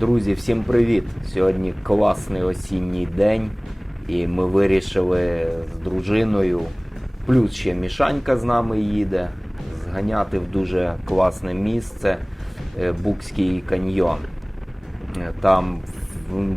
Друзі, всім привіт! Сьогодні класний осінній день, і ми вирішили з дружиною, плюс ще Мішанька з нами їде, зганяти в дуже класне місце е, Букський каньйон. Е, Там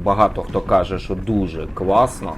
багато хто каже, що дуже класно,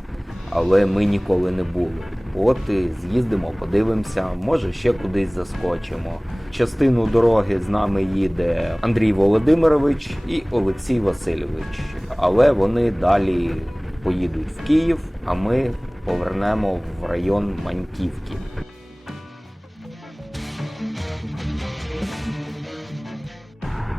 але ми ніколи не були. От і з'їздимо, подивимося, може ще кудись заскочимо. Частину дороги з нами їде Андрій Володимирович і Олексій Васильович. Але вони далі поїдуть в Київ, а ми повернемо в район Маньківки.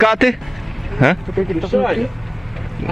Каты? А?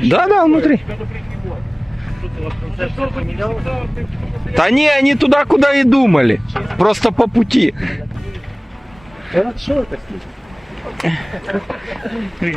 Да, да, внутри. Да не, они туда, куда и думали. Просто по пути.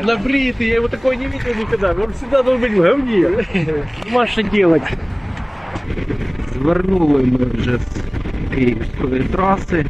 Набритый, я его такой не видел никогда. Он всегда должен быть в говне. А что делать? Звернули ми вже з Київської траси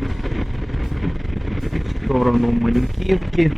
в сторону Маньківки.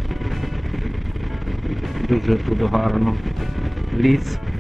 Дуже тут гарно. Ліс лі-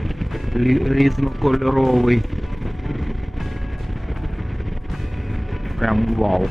різнокольоровий. Прям вау.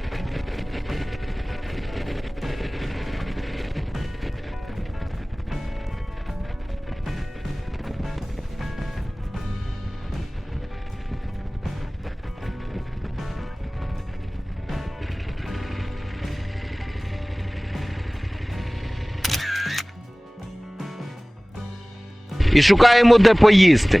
І шукаємо де поїсти.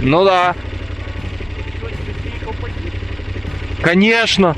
Ну да. Конечно.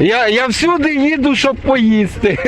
Я, я всюди їду, щоб поїсти.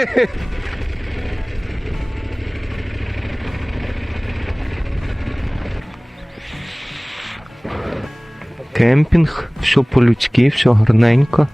Кемпінг, все по-людськи, все гарненько.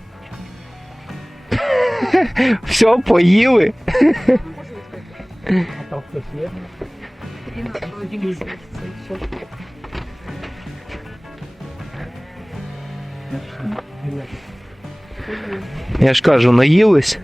Все, поїли. Я ж кажу, наїлись.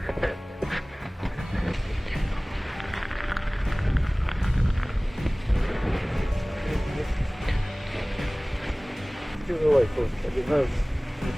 Давай просто. Не знаю,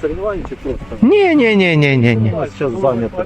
соревнование чи просто? Ні, ні, ні, ні, ні, ні. А, сейчас занято.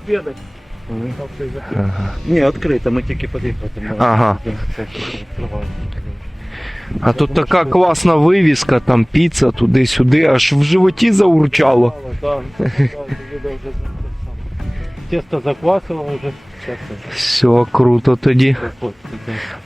Ага. Не, открыто, мы тільки подъехали. Ага. А тут така класна вивіска, там піца туди-сюди, аж в животі заурчало. Да, да, да, уже Тесто заквасило уже. Сейчас Все, круто тоді.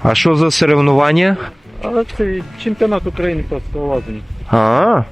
А що за соревнування? А це чемпіонат України по скалолазанню. А,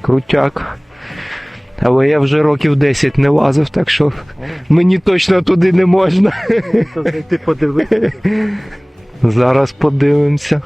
крутяк. Але я вже років 10 не лазив, так що мені точно туди не можна. Зайти подивитися. Зараз подивимося.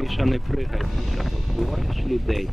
Міша, не пригай, Міша, побуваєш людей.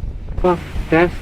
Тест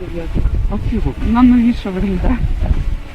дев'ятий. А чого? Вона виглядає.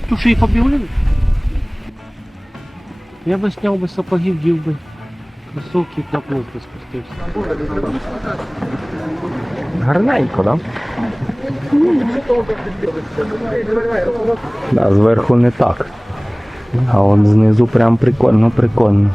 Тут ще і побілили. Я би сняв би сапоги, вдів би кросовки та плотки спустився. Гарненько, да? Да, зверху не так. А он знизу прям прикольно, ну, прикольно.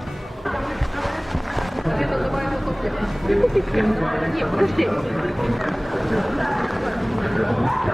Ні, подожди. Thank you.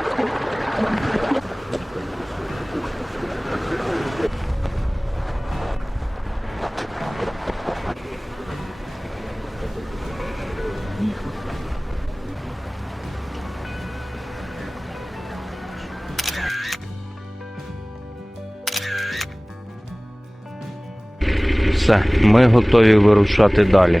Все, ми готові вирушати далі.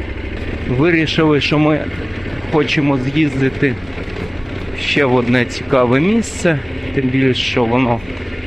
Вирішили, що ми хочемо з'їздити ще в одне цікаве місце, тим більше, що воно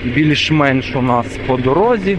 більш-менш у нас по дорозі.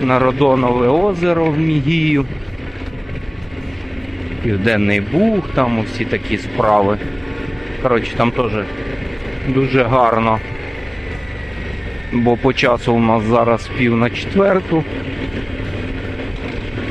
На Родонове озеро в Мігію. Південний Буг, там усі такі справи. Коротше, там теж дуже гарно. Бо по часу у нас зараз пів на четверту.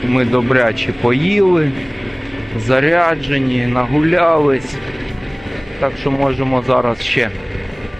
Ми добряче поїли, заряджені, нагулялись. Так що можемо зараз ще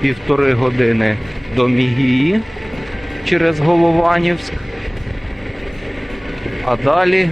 півтори години до Мігії через Голованівськ. А далі.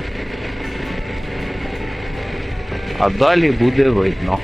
А далі буде видно.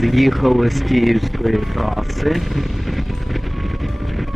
З'їхали з Київської траси.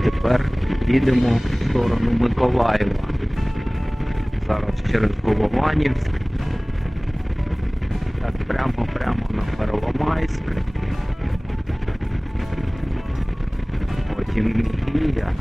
Тепер їдемо в сторону Миколаєва. Зараз через Голованівськ. Так, прямо-прямо на Первомайськ. Потім Мігія.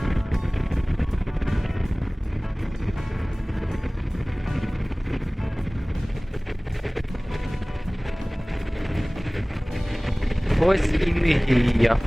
Ось і Мігія.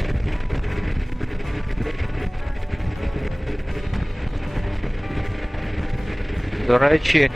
До речі,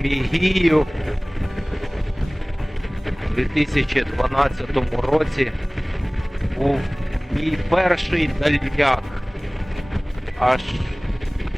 Мігію у 2012 році був мій перший дальняк. Аж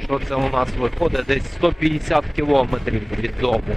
що це у нас виходить? Десь 150 кілометрів від дому.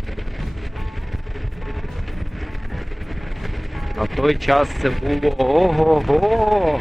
На той час це було ого-го.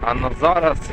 А на зараз,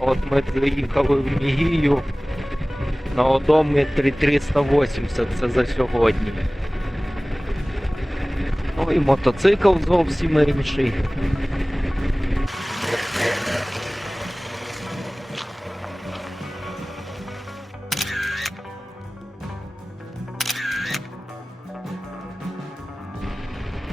от ми заїхали в Мігію на одометрі 380, це за сьогодні. Ну і мотоцикл зовсім інший.